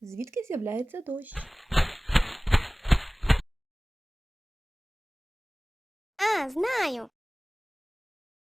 звідки з'являється дощ. А, знаю.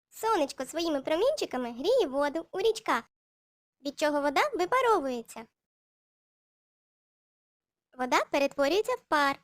Сонечко своїми промінчиками гріє воду у річках, від чого вода випаровується. Вода перетворюється в пар.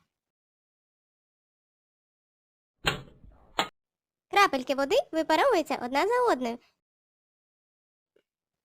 Крапельки води випаровуються одна за одною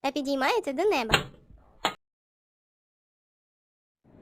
та підіймаються до неба.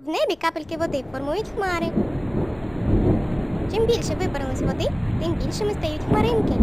В небі капельки води формують хмари. Чим більше випарилось води, тим більшими стають хмаринки.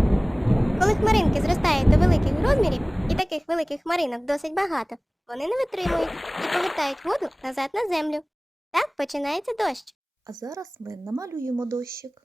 Коли хмаринки зростають до великих розмірів, і таких великих хмаринок досить багато, вони не витримують і повертають воду назад на землю. Так починається дощ. А зараз ми намалюємо дощик.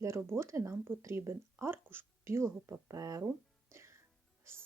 Для роботи нам потрібен аркуш білого паперу,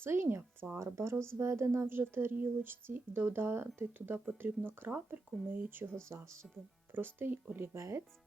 синя фарба розведена вже в тарілочці, і додати туди потрібно крапельку миючого засобу, простий олівець,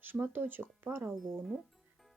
шматочок паралону,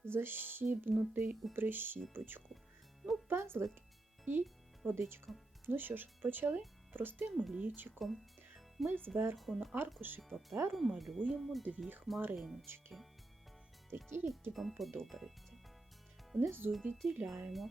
защібнутий у прищіпочку, ну, пензлик і водичка. Ну що ж, почали простим олівчиком. Ми зверху на аркуші паперу малюємо дві хмариночки, такі, які вам подобаються. Внизу відділяємо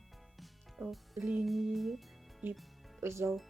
лінією і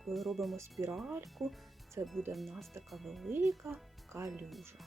робимо спіральку. Це буде в нас така велика калюжа.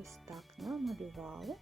Ось так намалювали.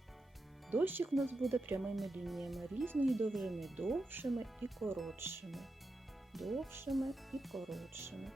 Дощик у нас буде прямими лініями різної довжини, довшими і коротшими. Довшими і коротшими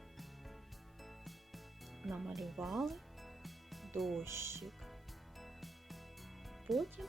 намалювали дощик. Потім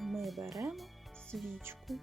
ми беремо свічку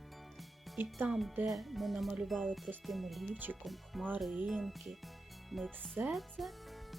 і там, де ми намалювали простим олівчиком хмаринки, ми все це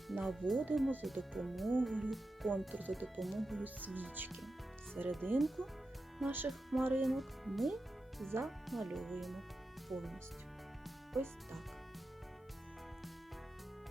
наводимо за допомогою контур за допомогою свічки. Серединку наших хмаринок ми замальовуємо повністю. Ось так.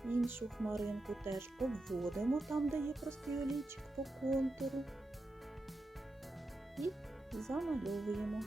Іншу хмаринку теж обводимо там, де є простий олівчик по контуру. І замальовуємо.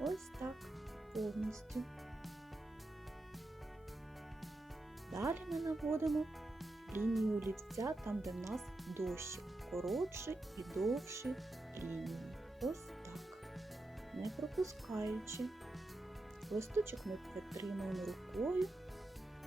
Ось так повністю. Далі ми наводимо лінію олівця там, де в нас дощик. Коротші і довші лінії. Ось так. Не пропускаючи. Листочок ми притримуємо рукою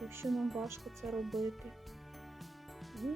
якщо нам важко це робити. І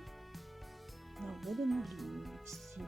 наводимо лінії всі.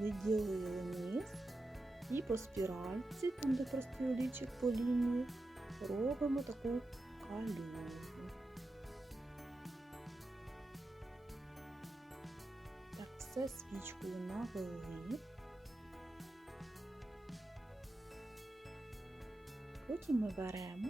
Відділили низ і по спіральці, там де простий олівчик по лінії, робимо таку калюжу. Так, все свічкою навели. Потім ми беремо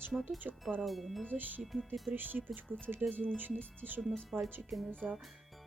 шматочок поролону защіпнутий прищіпочку, це для зручності, щоб у нас пальчики не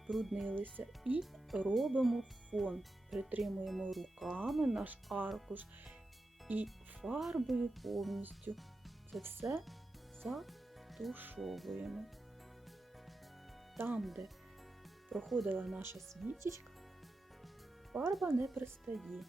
забруднилися. І робимо фон. Притримуємо руками наш аркуш і фарбою повністю це все затушовуємо. Там, де проходила наша свічечка, фарба не пристає.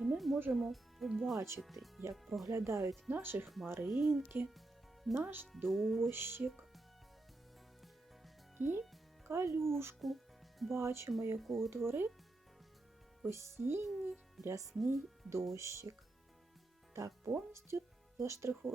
І ми можемо побачити, як проглядають наші хмаринки, наш дощик і калюшку бачимо, яку утворив осінній рясний дощик. Так повністю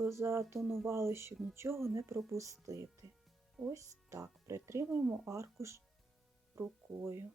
затонували, щоб нічого не пропустити. Ось так притримуємо аркуш рукою.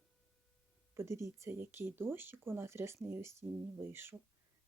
Подивіться, який дощик у нас рясний осінній вийшов.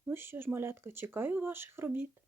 Ну що ж, малятка, чекаю ваших робіт.